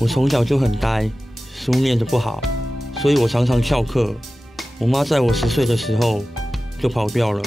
我从小就很呆，书念得不好，所以我常常翘课。我妈在我十岁的时候就跑掉了，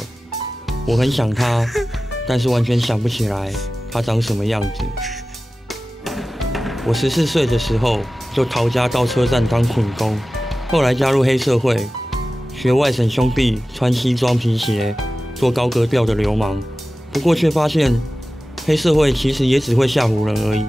我很想她，但是完全想不起来她长什么样子。我十四岁的时候就逃家到车站当捆工，后来加入黑社会，学外省兄弟穿西装皮鞋，做高格调的流氓。不过却发现黑社会其实也只会吓唬人而已。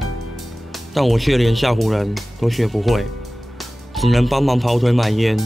但我却连吓唬人都学不会，只能帮忙跑腿买烟，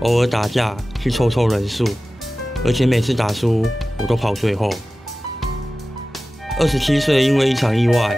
偶尔打架去凑凑人数，而且每次打输我都跑最后。二十七岁，因为一场意外，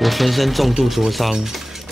我全身重度灼伤，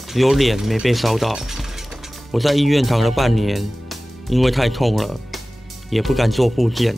只有脸没被烧到。我在医院躺了半年，因为太痛了，也不敢做复健。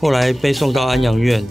后来被送到安养院，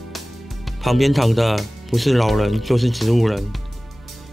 旁边躺的不是老人就是植物人。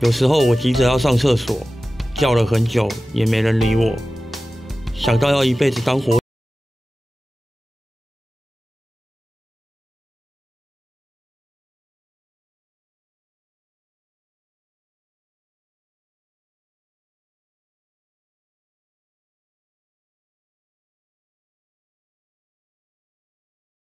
有时候我急着要上厕所，叫了很久也没人理我。想到要一辈子当活，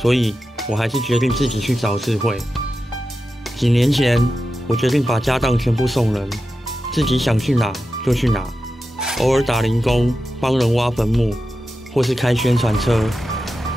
所以。我还是决定自己去找智慧。几年前，我决定把家当全部送人，自己想去哪就去哪，偶尔打零工，帮人挖坟墓，或是开宣传车。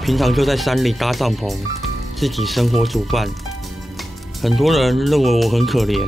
平常就在山里搭帐篷，自己生活煮饭。很多人认为我很可怜，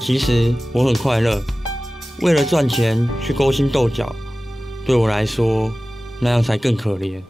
其实我很快乐。为了赚钱去勾心斗角，对我来说，那样才更可怜。